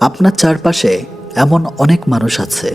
আপনার চারপাশে এমন অনেক মানুষ আছে,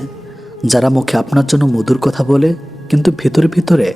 যারা মুখে আপনার জন্য মধুর কথা বলে, কিন্তু ভিতরে ভিতরে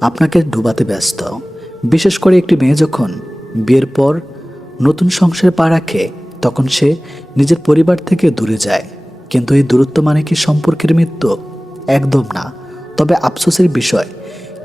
আপনাকে ডুবাতে ব্যস্ত। বিশেষ করে একটি মেয়ে যখন বিয়ের পর নতুন সংসারে পা রাখে, তখন সে নিজের পরিবার থেকে দূরে যায়। কিন্তু এই দূরত্ব মানে কি সম্পর্কের মৃত্যু? একদম না। তবে আফসোসের বিষয়,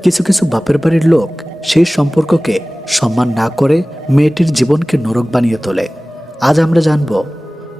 কিছু কিছু বাপের বাড়ির লোক সেই সম্পর্ককে সম্মান না করে মেয়েটির জীবনকে নরক বানিয়ে তোলে। আজ আমরা জানব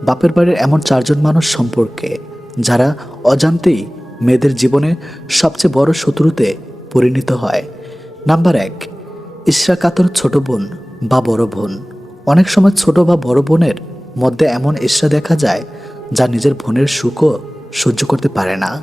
বাপের বাড়ির এমন চারজন মানুষ সম্পর্কে, যারা অজান্তেই মেয়েদের জীবনে সবচেয়ে বড় শত্রুতে পরিণত হয়। নাম্বার এক, ইশরা কাতর ছোট বোন বা বড় বোন। অনেক সময় ছোট বা বড় বোনের মধ্যে এমন ইশরা দেখা যায়, যা নিজের বোনের সুখও সহ্য করতে পারে না।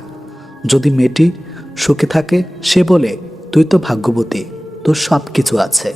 যদি মেয়েটি সুখে থাকে, সে বলে, তুই তো ভাগ্যবতী, তোর সব কিছু আছে।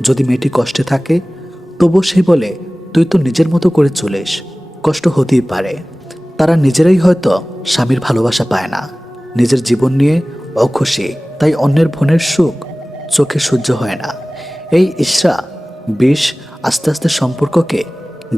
যদি মেয়েটি কষ্টে থাকে তবু সে বলে তুই তো নিজের মতো করে চলিস, কষ্ট হতেই পারে। তারা নিজেরাই হয়তো স্বামীর ভালোবাসা পায় না। নিজের জীবন নিয়ে অখুশি, তাই অন্যের বোনের সুখ চোখে সহ্য হয় না। এই ইশরা বিষ আস্তে আস্তে সম্পর্ককে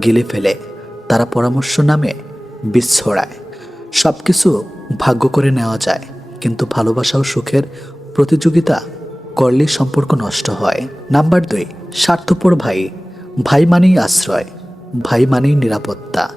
গিলে ফেলে, তারা পরামর্শ নামে বিষ ছড়ায়। সব কিছু ভাগ্য করে নেওয়া যায়, কিন্তু ভালোবাসা ও সুখের প্রতিযোগিতা করলে সম্পর্ক নষ্ট হয়। নাম্বার দুই, স্বার্থপর ভাই ভাই মানেই আশ্রয়, ভাই মানেই নিরাপত্তা।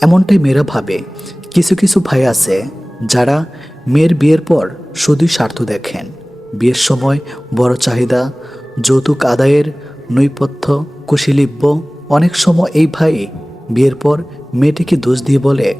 এমনটাই মেয়েরা ভাবে। কিছু কিছু ভাই আছে যারা মেয়ের বিয়ের পর শুধুই স্বার্থ দেখেন। বিয়ের সময় বড় চাহিদা, যৌতুক আদায়ের নৈপথ্য, কুশীলিব্য, অনেক সময় এই ভাই বিয়ের পর মেয়েটিকে দোষ দিয়ে বলে,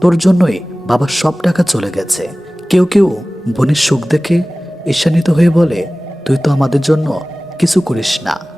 তোর জন্যই বাবার সব টাকা চলে গেছে। কেউ কেউ বোনের সুখ দেখে ঈর্ষান্বিত হয়ে বলে, তুই তো আমাদের জন্য কিছু করিস না।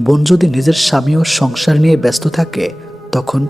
বোন যদি নিজের স্বামী ও সংসার নিয়ে ব্যস্ত থাকে, তখন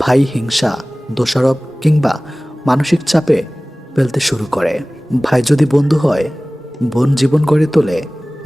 ভাই হিংসা, দোষারোপ কিংবা মানসিক চাপে ফেলতে শুরু করে। ভাই যদি বন্ধু হয়, বোন জীবন গড়ে তোলে।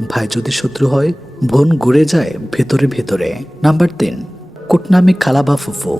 ভাই যদি শত্রু হয়, বোন ঘুরে যায় ভেতরে ভেতরে। নাম্বার তিন, কুটনামি খালা বা ফুফু।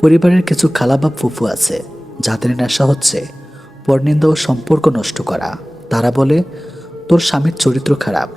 পরিবারের কিছু খালা বা ফুফু আছে, যাদের নেশা হচ্ছে পরনিন্দা ও সম্পর্ক নষ্ট করা। তারা বলে, তোর স্বামীর চরিত্র খারাপ।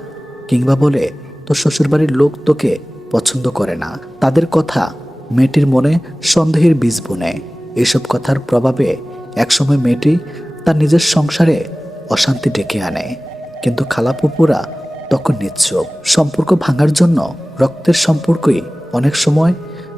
কিংবা বলে তোর শ্বশুরবাড়ির লোক তোকে পছন্দ করে না। তাদের কথা মেয়েটির মনে সন্দেহের বীজ বুনে। এসব কথার প্রভাবে একসময় মেয়েটি তার নিজের সংসারে অশান্তি ডেকে আনে। কিন্তু খালাপুপুরা তখন নিচ্ছুক সম্পর্ক ভাঙার জন্য রক্তের সম্পর্কই অনেক সময়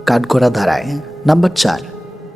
কাঠগড়া দাঁড়ায় নাম্বার চার,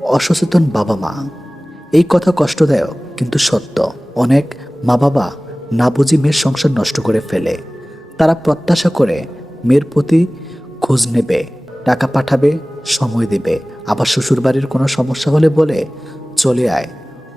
অসচেতন বাবা মা। এই কথা কষ্টদায়ক কিন্তু সত্য। অনেক মা বাবা না বুঝি মেয়ের সংসার নষ্ট করে ফেলে। তারা প্রত্যাশা করে মেয়ের প্রতি খোঁজ নেবে, টাকা পাঠাবে, সময় দেবে। আবার শ্বশুরবাড়ির কোনো সমস্যা হলে বলে, চলে আয়,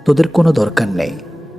তোদের কোনো দরকার নেই।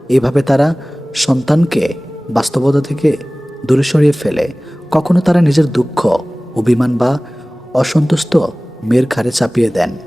এভাবে তারা সন্তানকে বাস্তবতা থেকে দূরে সরিয়ে ফেলে। কখনো তারা নিজের দুঃখ, অভিমান বা অসন্তুষ্ট মেয়ের ঘাড়ে চাপিয়ে দেন।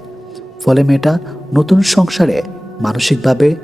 ফলে মেয়েটা নতুন সংসারে মানসিকভাবে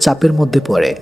চাপের মধ্যে পড়ে।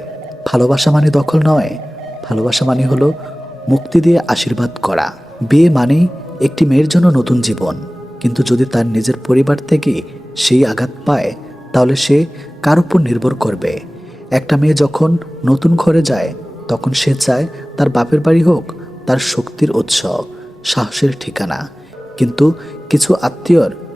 ভালোবাসা মানে দখল নয়, ভালোবাসা মানে হলো মুক্তি দিয়ে আশীর্বাদ করা। বিয়ে মানেই একটি মেয়ের জন্য নতুন জীবন। কিন্তু যদি তার নিজের পরিবার থেকে সেই আঘাত পায়, তাহলে সে কার উপর নির্ভর করবে? একটা মেয়ে যখন নতুন ঘরে যায়, তখন সে চায় তার বাপের বাড়ি হোক, তার শক্তির উৎস, সাহসের ঠিকানা। কিন্তু কিছু আত্মীয়র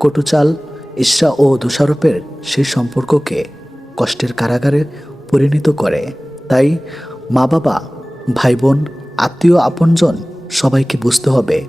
কটুচাল ঈর্ষা ও দোষারোপের সেই সম্পর্ককে কষ্টের কারাগারে পরিণত করে। তাই মা বাবা ভাই বোন আত্মীয় আপনজন সবাইকে বুঝতে হবে।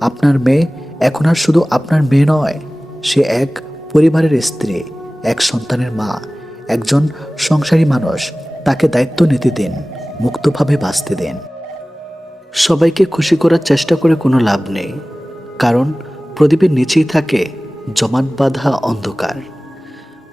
আপনার মেয়ে এখন আর শুধু আপনার মেয়ে নয়, সে এক পরিবারের স্ত্রী, এক সন্তানের মা, একজন সংসারী মানুষ। তাকে দায়িত্ব নিতে দিন, মুক্তভাবে বাঁচতে দিন। সবাইকে খুশি করার চেষ্টা করে কোনো লাভ নেই, কারণ প্রদীপের নিচেই থাকে জমাট বাঁধা অন্ধকার।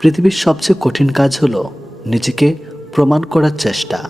পৃথিবীর সবচেয়ে কঠিন কাজ হলো নিজেকে প্রমাণ করার চেষ্টা।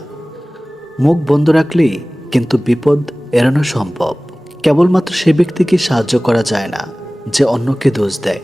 মুখ বন্ধ রাখলেই কিন্তু বিপদ এড়ানো সম্ভব। কেবলমাত্র সে ব্যক্তিকে সাহায্য করা যায় না, যে অন্যকে দোষ দেয়।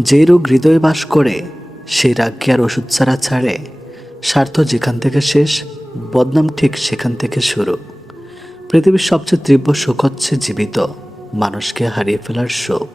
যে রোগ হৃদয়ে বাস করে, সেই রাগকে আর ওষুধ ছাড়া ছাড়ে। স্বার্থ যেখান থেকে শেষ, বদনাম ঠিক সেখান থেকে শুরু। পৃথিবীর সবচেয়ে তীব্র সুখ হচ্ছে জীবিত, মানুষকে হারিয়ে ফেলার শোক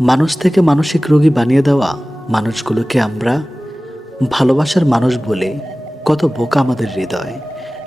মানুষ থেকে মানসিক রোগী বানিয়ে দেওয়া মানুষগুলোকে আমরা ভালোবাসার মানুষ বলে কত বোকা আমাদের হৃদয়।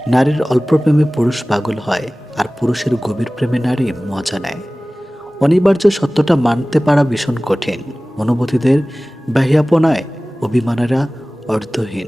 নারীর অল্প প্রেমে পুরুষ পাগল হয় আর পুরুষের গভীর প্রেমে নারী মজা নেয়। অনিবার্য সত্যটা মানতে পারা ভীষণ কঠিন। অনুভূতিদের বাহিয়াপনায় অভিমানেরা অর্থহীন।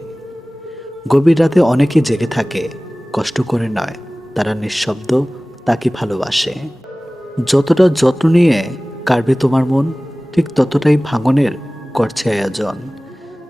গভীর রাতে অনেকেই জেগে থাকে, কষ্ট করে নয়, তারা নিঃশব্দ, তাকে ভালোবাসে। যতটা যত্ন নিয়ে কাড়বে তোমার মন, ঠিক ততটাই ভাঙনের করছে আয়োজন।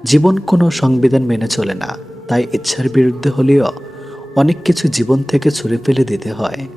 জীবন কোনো সংবিধান মেনে চলে না, তাই ইচ্ছার বিরুদ্ধে হলেও অনেক কিছু জীবন থেকে ছুঁড়ে ফেলে দিতে হয়।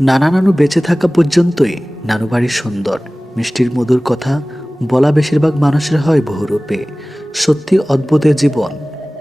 নানা নানু বেঁচে থাকা পর্যন্তই নানু বাড়ি সুন্দর। মিষ্টির মধুর কথা বলা বেশিরভাগ মানুষের হয় বহুরূপে সত্যি অদ্ভুত এ জীবন,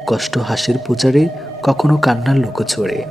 কষ্ট হাসির পূজারে কখনো কান্নার লোকচড়ে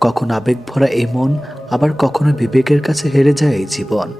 কখনো আবেগ ভরা এই মন, আবার কখনো বিবেকের কাছে হেরে যায় এই জীবন।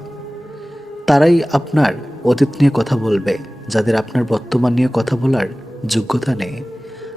তারাই আপনার অতীত নিয়ে কথা বলবে, যাদের আপনার বর্তমান নিয়ে কথা বলার যোগ্যতা নেই।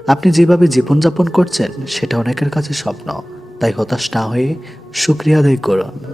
আপনি যেভাবে জীবনযাপন করছেন, সেটা অনেকের কাছে স্বপ্ন। তাই হতাশ না হয়ে সুক্রিয়া আদায় করুন।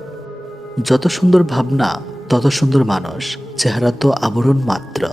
যত সুন্দর ভাবনা, তত সুন্দর মানুষ। চেহারা তো আবরণ মাত্র।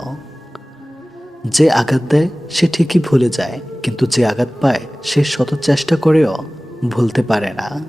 যে আঘাত দেয়, সে ঠিকই ভুলে যায়। কিন্তু যে আঘাত পায়, সে শত চেষ্টা করেও ভুলতে পারে না।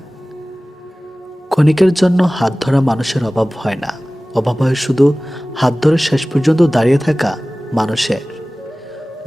ক্ষণিকের জন্য হাত ধরা মানুষের অভাব হয় না। অভাব হয় শুধু হাত ধরে শেষ পর্যন্ত দাঁড়িয়ে থাকা মানুষের।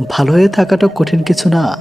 ভালো হয়ে থাকাটা কঠিন কিছু না,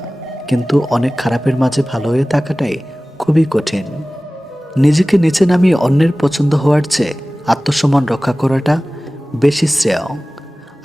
কিন্তু অনেক খারাপের মাঝে ভালো হয়ে থাকাটাই খুবই কঠিন। নিজেকে নিচে নামিয়ে অন্যের পছন্দ হওয়ার চেয়ে আত্মসম্মান রক্ষা করাটা বেশি শ্রেয়।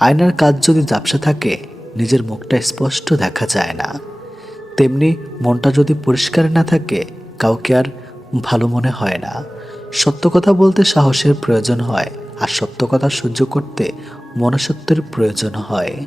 আয়নার কাজ যদি ঝাপসা থাকে, নিজের মুখটা স্পষ্ট দেখা যায় না। তেমনি মনটা যদি পরিষ্কার না থাকে, কাউকে আর ভালো মনে হয় না। সত্য কথা বলতে সাহসের প্রয়োজন হয়, আর সত্য কথা সহ্য করতে মনুষ্যত্বের প্রয়োজন হয়।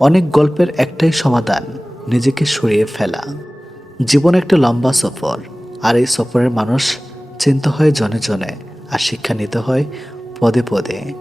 অনেক গল্পের একটাই সমাধান, নিজেকে সরিয়ে ফেলা। জীবন একটা লম্বা সফর, আর এই সফরের মানুষ চিন্তা হয় জনে জনে, আর শিক্ষা নিতে হয় পদে পদে।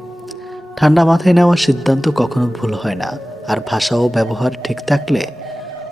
ঠান্ডা মাথায় নেওয়া সিদ্ধান্ত কখনো ভুল হয় না, আর ভাষা ও ব্যবহার ঠিক থাকলে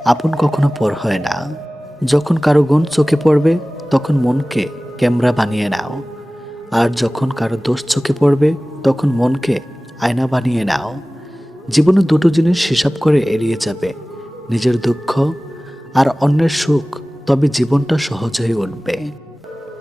আপন কখনো পর হয় না। যখন কারও গুণ চোখে পড়বে, তখন মনকে ক্যামেরা বানিয়ে নাও। আর যখন কারও দোষ চোখে পড়বে, তখন মনকে আয়না বানিয়ে নাও। জীবনে দুটো জিনিস হিসাব করে এড়িয়ে যাবে, নিজের দুঃখ আর অন্যের সুখ, তবে জীবনটা সহজ হয়ে উঠবে।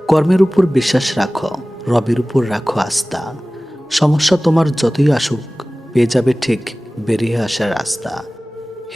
কর্মের উপর বিশ্বাস রাখো, রবের উপর রাখো আস্থা। সমস্যা তোমার যতই আসুক, পেয়ে যাবে ঠিক বেরিয়ে আসার রাস্তা।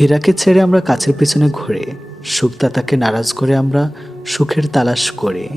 হীরাকে ছেড়ে আমরা কাছের পেছনে ঘুরে, সুখদাতাকে নারাজ করে আমরা সুখের তালাশ করি।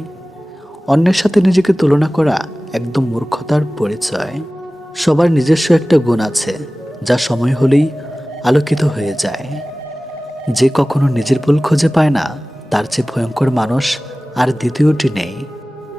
অন্যের সাথে নিজেকে তুলনা করা একদম মূর্খতার পরিচয়। সবার নিজস্ব একটা গুণ আছে যা সময় হলেই আলোকিত হয়ে যায়। যে কখনো নিজের ভুল খুঁজে পায় না, তার চেয়ে ভয়ঙ্কর মানুষ আর দ্বিতীয়টি নেই।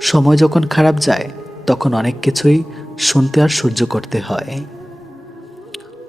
সময় যখন খারাপ যায়, তখন অনেক কিছুই শুনতে আর সহ্য করতে হয়।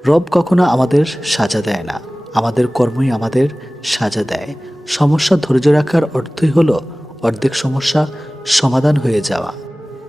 রব কখনো আমাদের সাজা দেয় না, আমাদের কর্মই আমাদের সাজা দেয়। সমস্যা ধৈর্য রাখার অর্থই হলো অর্ধেক সমস্যা সমাধান হয়ে যাওয়া।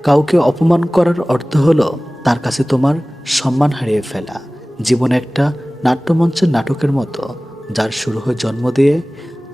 কাউকে অপমান করার অর্থ হলো তার কাছে তোমার সম্মান হারিয়ে ফেলা। জীবন একটা নাট্যমঞ্চের নাটকের মতো, যার শুরু হয় জন্ম দিয়ে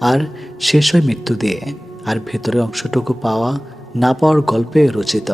আর শেষ হয় মৃত্যু দিয়ে, আর ভেতরের অংশটুকু পাওয়া না পাওয়ার গল্পে রচিত।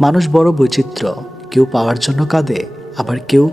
মানুষ বড় বৈচিত্র্য, কেউ পাওয়ার জন্য কাঁদে, আবার কেউ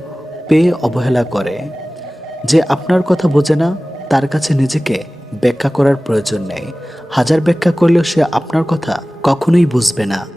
পেয়ে অবহেলা করে। যে আপনার কথা বোঝে না, তার কাছে নিজেকে ব্যাখ্যা করার প্রয়োজন নেই। হাজার ব্যাখ্যা করলেও সে আপনার কথা কখনোই বুঝবে না।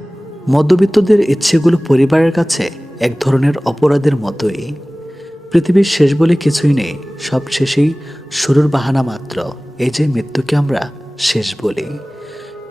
মধ্যবিত্তদের ইচ্ছেগুলো পরিবারের কাছে এক ধরনের অপরাধের মতোই। পৃথিবীর শেষ বলে কিছুই নেই, সব শেষেই শুরুর বাহানা মাত্র, এই যে মৃত্যুকে আমরা শেষ বলি।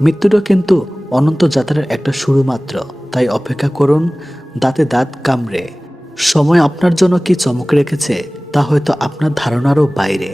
মৃত্যুটা কিন্তু অনন্ত যাত্রার একটা শুরু মাত্র, তাই অপেক্ষা করুন, দাঁতে দাঁত কামড়ে। সময় আপনার জন্য কি চমক রেখেছে, তা হয়তো আপনার ধারণারও বাইরে।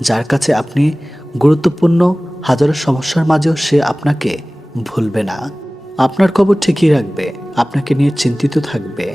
যার কাছে আপনি গুরুত্বপূর্ণ হাজারো সমস্যার মাঝেও সে আপনাকে ভুলবে না। আপনার খবর ঠিকই রাখবে, আপনাকে নিয়ে চিন্তিত থাকবে,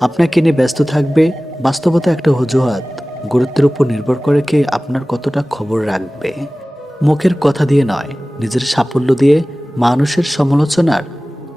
আপনাকে নিয়ে ব্যস্ত থাকবে, বাস্তবতা একটা অজুহাত, গুরুত্বের উপর নির্ভর করে কে আপনার কতটা খবর রাখবে। মুখের কথা দিয়ে নয়, নিজের সাফল্য দিয়ে মানুষের সমালোচনার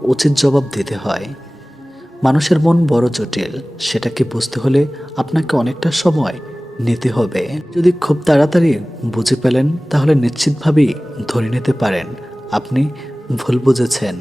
উচিত জবাব দিতে হয়। মানুষের মন বড় জটিল, সেটাকে বুঝতে হলে আপনাকে অনেকটা সময় নিতে হবে। যদি খুব তাড়াতাড়ি বুঝে পেলেন তাহলে নিশ্চিতভাবেই ধরে নিতে পারেন, আপনি ভুল বুঝেছেন।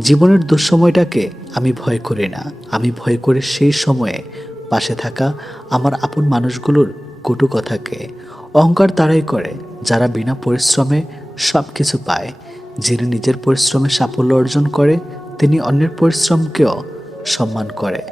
জীবনের দুঃসময়টাকে আমি ভয় করি না। আমি ভয় করি সেই সময়ে পাশে থাকা আমার আপন মানুষগুলোর কটু কথাকে অহংকার তারাই করে, যারা বিনা পরিশ্রমে সব কিছু পায়। যিনি নিজের পরিশ্রমে সাফল্য অর্জন করে, তিনি অন্যের পরিশ্রমকেও সম্মান করে।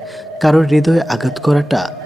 কারোর হৃদয়ে আঘাত করাটা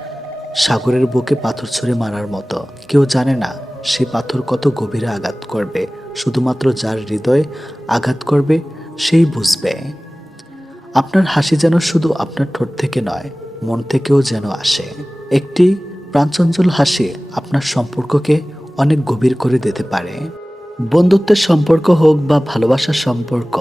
সাগরের বুকে পাথর ছুঁড়ে মারার মতো। কেউ জানে না সে পাথর কত গভীরে আঘাত করবে। শুধুমাত্র যার হৃদয়ে আঘাত করবে, সেই বুঝবে। আপনার হাসি যেন শুধু আপনার ঠোঁট থেকে নয়, মন থেকেও যেন আসে। একটি প্রাঞ্চঞ্চল হাসি আপনার সম্পর্ককে অনেক গভীর করে দিতে পারে। বন্ধুত্বের সম্পর্ক হোক বা ভালোবাসার সম্পর্ক,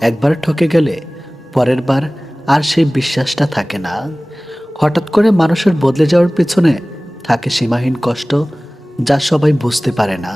একবার ঠকে গেলে পরের বার আর সেই বিশ্বাসটা থাকে না। হঠাৎ করে মানুষের বদলে যাওয়ার পেছনে থাকে সীমাহীন কষ্ট যা সবাই বুঝতে পারে না।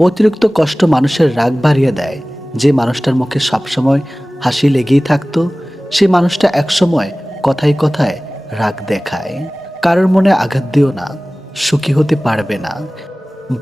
অতিরিক্ত কষ্ট মানুষের রাগ বাড়িয়ে দেয়। যে মানুষটার মুখে সবসময় হাসি লেগেই থাকতো, সে মানুষটা একসময় কথায় কথায় রাগ দেখায়। কারোর মনে আঘাত দিও না, সুখী হতে পারবে না।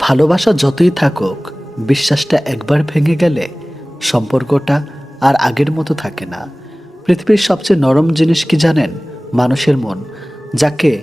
ভালোবাসা যতই থাকুক, বিশ্বাসটা একবার ভেঙে গেলে সম্পর্কটা আর আগের মতো থাকে না। পৃথিবীর সবচেয়ে নরম জিনিস কি জানেন? মানুষের মন, যাকে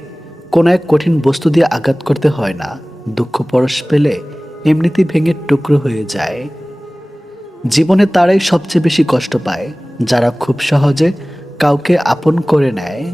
কোনো এক কঠিন বস্তু দিয়ে আঘাত করতে হয় না। দুঃখ পরশ পেলে এমনিতেই ভেঙে টুকরো হয়ে যায়। জীবনে তারাই সবচেয়ে বেশি কষ্ট পায়, যারা খুব সহজে কাউকে আপন করে নেয়।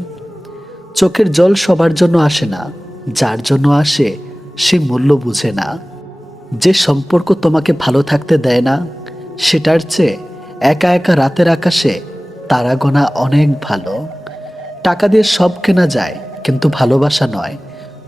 চোখের জল সবার জন্য আসে না, যার জন্য আসে সে মূল্য বুঝে না। যে সম্পর্ক তোমাকে ভালো থাকতে দেয় না, সেটার চেয়ে একা একা রাতের আকাশে তারা গোনা অনেক ভালো। টাকা দিয়ে সব কেনা যায়, কিন্তু ভালোবাসা নয়।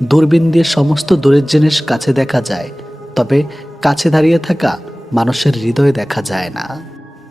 দূরবীন দিয়ে সমস্ত দূরের জিনিস কাছে দেখা যায়। তবে কাছে দাঁড়িয়ে থাকা মানুষের হৃদয় দেখা যায় না।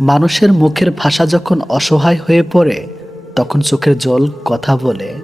মানুষের মুখের ভাষা যখন অসহায় হয়ে পড়ে, তখন চোখের জল কথা বলে।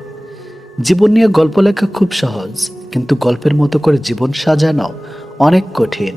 জীবন নিয়ে গল্প লেখা খুব সহজ, কিন্তু গল্পের মতো করে জীবন সাজানো অনেক কঠিন।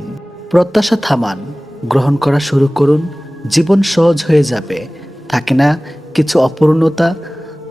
প্রত্যাশা থামান, গ্রহণ করা শুরু করুন, জীবন সহজ হয়ে যাবে। থাকে না কিছু অপূর্ণতা,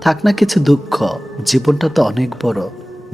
থাক না কিছু দুঃখ, জীবনটা তো অনেক বড়,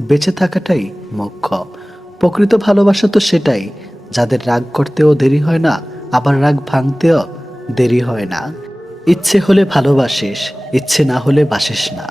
বেঁচে থাকাটাই মুখ্য। প্রকৃত ভালোবাসা তো সেটাই। যাদের রাগ করতেও দেরি হয় না, আবার রাগ ভাঙতেও দেরি হয় না। ইচ্ছে হলে ভালোবাসিস, ইচ্ছে না হলে বাসিস না।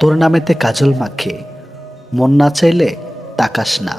তোর নামেতে কাজল মাখে, মন না চাইলে তাকাস না।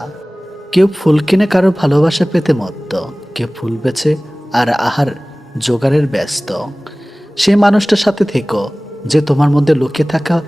কেউ ফুল কিনে কারও ভালোবাসা পেতে মত্ত, কেউ ফুল বেছে আর আহার জোগাড়ের ব্যস্ত। সে মানুষটার সাথে থেকো, যে তোমার মধ্যে লুকিয়ে থাকা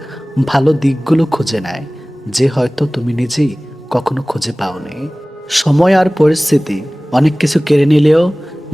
ভালো দিকগুলো খুঁজে নেয়, যে হয়তো তুমি নিজেই কখনো খুঁজে পাওনি। সময় আর পরিস্থিতি, অনেক কিছু কেড়ে নিলেও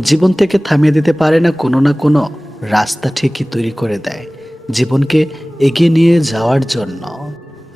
জীবন থেকে থামিয়ে দিতে পারে না কোনো না কোনো রাস্তা ঠিকই তৈরি করে দেয় জীবনকে এগিয়ে নিয়ে যাওয়ার জন্য।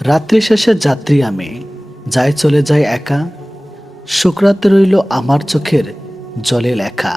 রাত্রি শেষে যাত্রী আমি, যাই চলে যাই একা। শুক্রাতে রইল আমার চোখের জলে লেখা।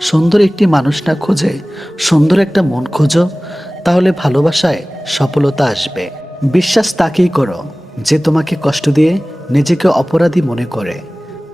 সুন্দর একটি মানুষ না খোঁজে সুন্দর একটা মন খোঁজো, তাহলে ভালোবাসায় সফলতা আসবে। বিশ্বাস তাকেই করো, যে তোমাকে কষ্ট দিয়ে নিজেকে অপরাধী মনে করে।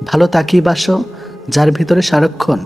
ভালো তাকিয়ে বাসো, যার ভিতরে সারাক্ষণ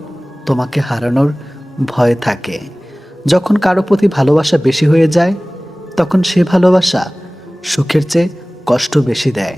তোমাকে হারানোর ভয় থাকে। যখন কারও প্রতি ভালোবাসা বেশি হয়ে যায়, তখন সে ভালোবাসা সুখের চেয়ে কষ্ট বেশি দেয়।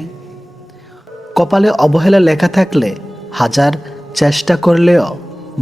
কপালে অবহেলা লেখা থাকলে হাজার চেষ্টা করলেও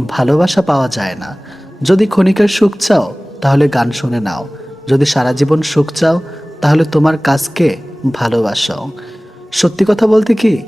ভালোবাসা পাওয়া যায় না। যদি ক্ষণিকের সুখ চাও, তাহলে গান শুনে নাও। যদি সারা জীবন সুখ চাও, তাহলে তোমার কাজকে ভালোবাসো। সত্যি কথা বলতে কি,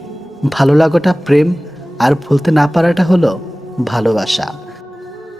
ভালো লাগাটা প্রেম আর ভুলতে না পারাটা হলো ভালোবাসা।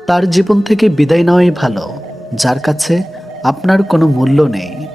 তার জীবন থেকে বিদায় নেওয়াই ভালো, যার কাছে আপনার কোনো মূল্য নেই।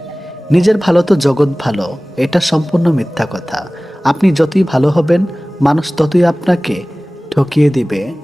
নিজের ভালো তো জগৎ ভালো, এটা সম্পূর্ণ মিথ্যা কথা। আপনি যতই ভালো হবেন, মানুষ ততই আপনাকে ঠকিয়ে দিবে।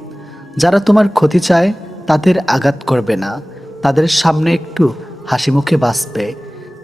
যারা তোমার ক্ষতি চায়, তাদের আঘাত করবে না। তাদের সামনে একটু হাসি মুখে বাঁচবে।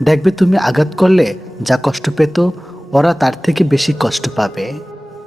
দেখবে তুমি আঘাত করলে যা কষ্ট পেত ওরা তার থেকে বেশি কষ্ট পাবে।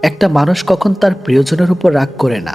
একটা মানুষ কখন তার প্রিয়জনের উপর রাগ করে না।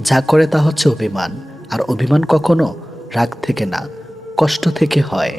যা করে তা হচ্ছে অভিমান। আর অভিমান কখনো রাগ থেকে না, কষ্ট থেকে হয়।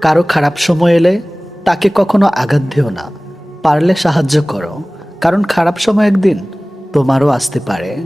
কারও খারাপ সময় এলে তাকে কখনো আঘাত দিও না। পারলে সাহায্য করো। কারণ খারাপ সময় একদিন তোমারও আসতে পারে।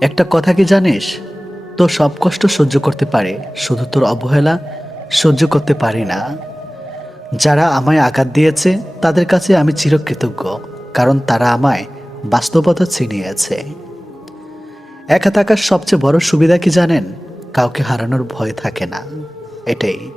একটা কথা কি জানিস? তো সব কষ্ট সহ্য করতে পারে। শুধু তোর অবহেলা সহ্য করতে পারি না। যারা আমায় আঘাত দিয়েছে, তাদের কাছে আমি চিরকৃতজ্ঞ, কারণ তারা আমায় বাস্তবতা ছিনিয়েছে। একা থাকার সবচেয়ে বড় সুবিধা কি জানেন? কাউকে হারানোর ভয় থাকে না। এটাই।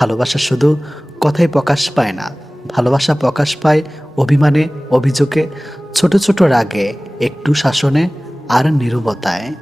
ভালোবাসা শুধু কথায় প্রকাশ পায় না। ভালোবাসা প্রকাশ পায় অভিমানে, অভিযোগে, ছোট ছোট রাগে, একটু শাসনে, আর নিরবতায়।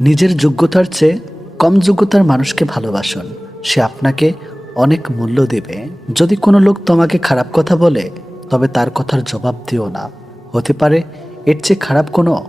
নিজের যোগ্যতার চেয়ে কম যোগ্যতার মানুষকে ভালোবাসুন। সে আপনাকে অনেক মূল্য দেবে। যদি কোনো লোক তোমাকে খারাপ কথা বলে, তবে তার কথার জবাব দিও না। হতে পারে এর চেয়ে খারাপ কোনো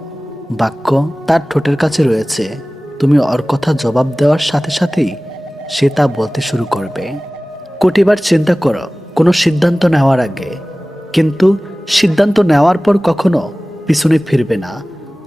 বাক্য তার ঠোঁটের কাছে রয়েছে। তুমি ওর কথা জবাব দেওয়ার সাথে সাথেই সে তা বলতে শুরু করবে। কোটিবার চিন্তা করো, কোনো সিদ্ধান্ত নেওয়ার আগে। কিন্তু সিদ্ধান্ত নেওয়ার পর কখনো পিছনে ফিরবে না।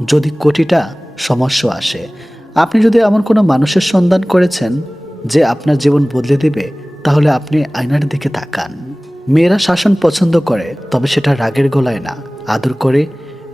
যদি কোটিটা সমস্যা আসে। আপনি যদি এমন কোনো মানুষের সন্ধান করেছেন, যে আপনার জীবন বদলে দেবে তাহলে আপনি আয়নার দিকে তাকান। মেয়েরা শাসন পছন্দ করে, তবে সেটা রাগের গলায় না। আদর করে,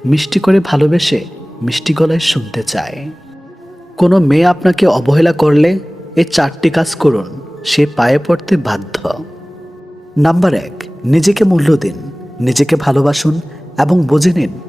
মিষ্টি করে ভালোবেসে মিষ্টি গলায় শুনতে চায়। কোনো মেয়ে আপনাকে অবহেলা করলে এই চারটি কাজ করুন, সে পায়ে পড়তে বাধ্য। নাম্বার এক, নিজেকে মূল্য দিন। নিজেকে ভালোবাসুন এবং বুঝে নিন,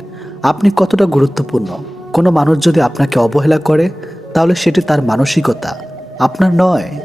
আপনি কতটা গুরুত্বপূর্ণ। কোনো মানুষ যদি আপনাকে অবহেলা করে, তাহলে সেটি তার মানসিকতা, আপনার নয়।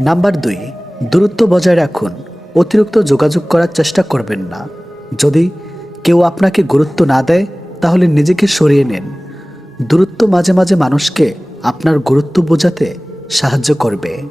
নাম্বার দুই দূরত্ব বজায় রাখুন। অতিরিক্ত যোগাযোগ করার চেষ্টা করবেন না। যদি কেউ আপনাকে গুরুত্ব না দেয়, তাহলে নিজেকে সরিয়ে নিন। দূরত্ব মাঝে মাঝে মানুষকে আপনার গুরুত্ব বোঝাতে সাহায্য করবে।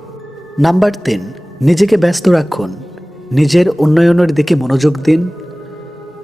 নাম্বার তিন, নিজেকে ব্যস্ত রাখুন। নিজের উন্নয়নের দিকে মনোযোগ দিন।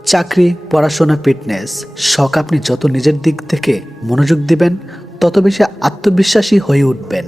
চাকরি, পড়াশোনা, ফিটনেস, শখ আপনি যত নিজের দিক থেকে মনোযোগ দিবেন, তত বেশি আত্মবিশ্বাসী হয়ে উঠবেন।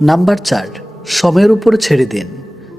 নাম্বার চার সময়ের উপর ছেড়ে দিন।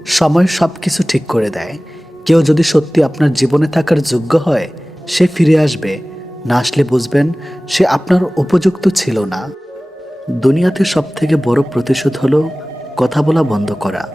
সময় সব কিছু ঠিক করে দেয়। কেউ যদি সত্যি আপনার জীবনে থাকার যোগ্য হয়, সে ফিরে আসবে। না আসলে বুঝবেন, সে আপনার উপযুক্ত ছিল না। দুনিয়াতে সব থেকে বড় প্রতিশোধ হলো কথা বলা বন্ধ করা।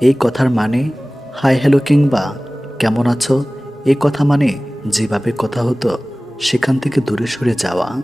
এই কথার মানে হাই, হ্যালো কিংবা কেমন আছো? এই কথা মানে যেভাবে কথা হতো, সেখান থেকে দূরে সরে যাওয়া।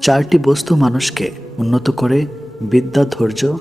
চারটি বস্তু মানুষকে উন্নত করে, বিদ্যা, ধৈর্য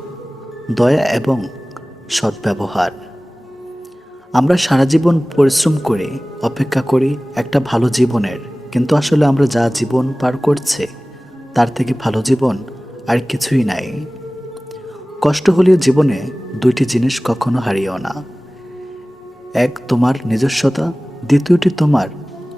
দয়া এবং সদ্ব্যবহার। আমরা সারা জীবন পরিশ্রম করি, অপেক্ষা করি একটা ভালো জীবনের, কিন্তু আসলে আমরা যা জীবন পার করছে, তার থেকে ভালো জীবন আর কিছুই নাই। কষ্ট হলেও জীবনে দুইটি জিনিস কখনো হারিও না। এক, তোমার নিজস্বতা, দ্বিতীয়টি, তোমার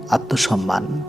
আত্মসম্মান।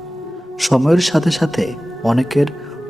সময়ের সাথে সাথে অনেকের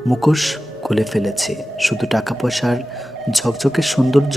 মুখোশ খুলে ফেলেছে। শুধু টাকা পয়সার ঝকঝকে সৌন্দর্য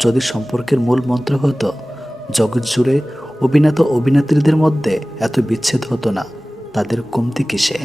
যদি সম্পর্কের মূল মন্ত্র হতো, জগৎ জুড়ে অভিনেতা অভিনেত্রীদের মধ্যে এত বিচ্ছেদ হতো না, তাদের কমতি কিসে?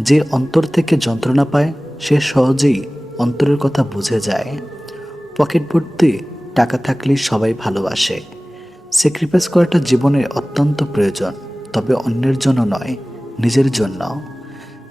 যে অন্তর থেকে যন্ত্রণা পায়, সে সহজেই অন্তরের কথা বুঝে যায়। পকেট ভর্তি টাকা থাকলেই সবাই ভালোবাসে। স্যাক্রিফাইস করাটা জীবনে অত্যন্ত প্রয়োজন, তবে অন্যের জন্য নয়, নিজের জন্য।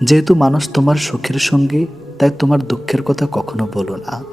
যেহেতু মানুষ তোমার সুখের সঙ্গী তাই তোমার দুঃখের কথা কখনো বলো না।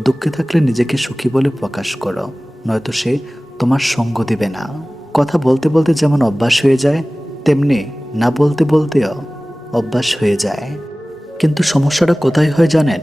দুঃখে থাকলে নিজেকে সুখী বলে প্রকাশ করো, নয়তো সে তোমার সঙ্গ দিবে না। কথা বলতে বলতে যেমন অভ্যাস হয়ে যায়, তেমনি না বলতে বলতেও অভ্যাস হয়ে যায়। কিন্তু সমস্যাটা কোথায় হয় জানেন?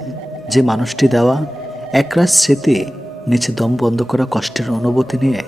যে মানুষটি দেওয়া একরাশ স্মৃতি নিচে দম বন্ধ করা কষ্টের অনুভূতি নিয়ে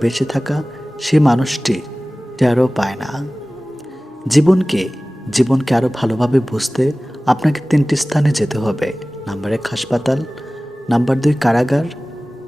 বেঁচে থাকা সে মানুষটি আরও পায় না। জীবনকে জীবনকে আরও ভালোভাবে বুঝতে আপনাকে তিনটি স্থানে যেতে হবে। নাম্বার এক হাসপাতাল, নাম্বার দুই কারাগার,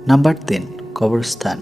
নাম্বার তিন কবরস্থান।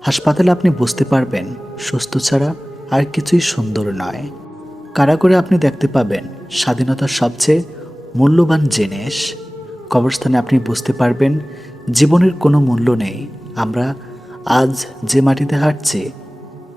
হাসপাতালে আপনি বুঝতে পারবেন, সুস্থ ছাড়া আর কিছুই সুন্দর নয়। কারাগারে আপনি দেখতে পাবেন স্বাধীনতার সবচেয়ে মূল্যবান জিনিস। কবরস্থানে আপনি বুঝতে পারবেন, জীবনের কোনো মূল্য নেই। আমরা আজ যে মাটিতে হাঁটছি,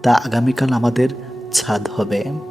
তা আগামীকাল আমাদের ছাদ হবে।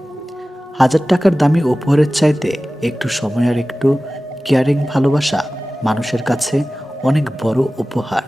হাজার টাকার দামি উপহারের চাইতে একটু সময় আর একটু কেয়ারিং ভালোবাসা মানুষের কাছে অনেক বড় উপহার।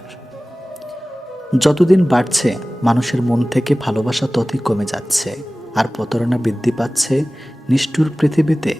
যতদিন বাড়ছে, মানুষের মন থেকে ভালোবাসা ততই কমে যাচ্ছে আর প্রতারণা বৃদ্ধি পাচ্ছে। নিষ্ঠুর পৃথিবীতে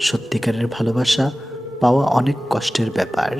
সত্যিকারের ভালোবাসা পাওয়া অনেক কষ্টের ব্যাপার।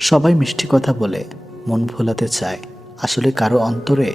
সবাই মিষ্টি কথা বলে, মন ভোলাতে চায়। আসলে কারও অন্তরে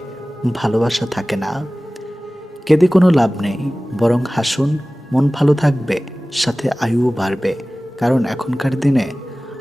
ভালোবাসা থাকে না। কেঁদে কোনো লাভ নেই, বরং হাসুন, মন ভালো থাকবে, সাথে আয়ুও বাড়বে। কারণ এখনকার দিনে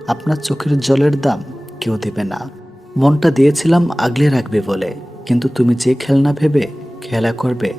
আপনার চোখের জলের দাম কেউ দেবে না। মনটা দিয়েছিলাম আগলে রাখবে বলে, কিন্তু তুমি যে খেলনা ভেবে খেলা করবে,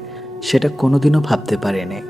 সেটা কোনোদিনও ভাবতে পারেনি।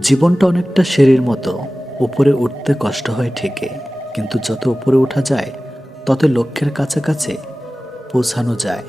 জীবনটা অনেকটা সিঁড়ির মতো, উপরে উঠতে কষ্ট হয় ঠিকই, কিন্তু যত উপরে ওঠা যায়, তত লক্ষ্যের কাছাকাছি পৌঁছানো যায়।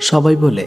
সবাই বলে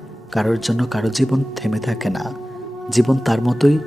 কারোর জন্য কারও জীবন থেমে থাকে না। জীবন তার মতোই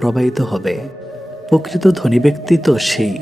প্রবাহিত হবে। প্রকৃত ধনী ব্যক্তি তো সেই,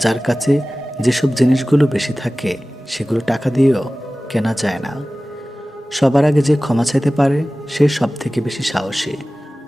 যার কাছে যেসব জিনিসগুলো বেশি থাকে, সেগুলো টাকা দিয়েও কেনা যায় না। সবার আগে যে ক্ষমা চাইতে পারে, সে সব থেকে বেশি সাহসী।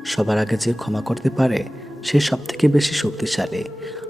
সবার আগে যে ক্ষমা করতে পারে, সে সব থেকে বেশি শক্তিশালী।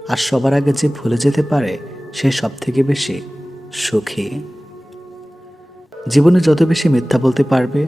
আর সবার আগে যে ভুলে যেতে পারে, সে সব থেকে বেশি সুখী। জীবনে যত বেশি মিথ্যা বলতে পারবে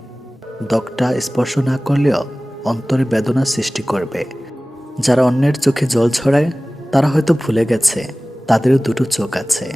দগটা স্পর্শ না করলেও অন্তরে বেদনা সৃষ্টি করবে। যারা অন্যের চোখে জল ছড়ায়, তারা হয়তো ভুলে গেছে, তাদেরও দুটো চোখ আছে।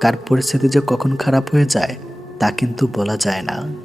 কার পরিস্থিতি যে কখন খারাপ হয়ে যায়, তা কিন্তু বলা যায় না।